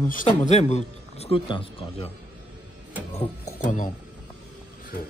この下も全部作ったんすか？じゃあ。こここの。そう。へ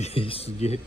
えすげえ。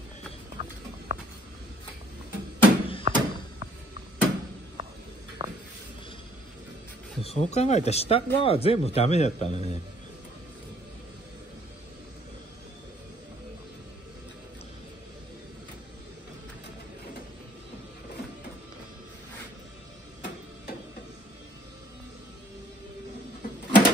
そう考えたら下側は全部ダメだったんだね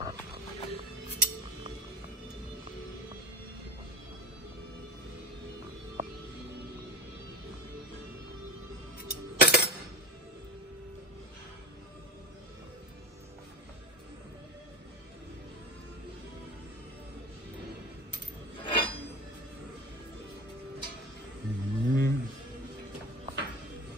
はい。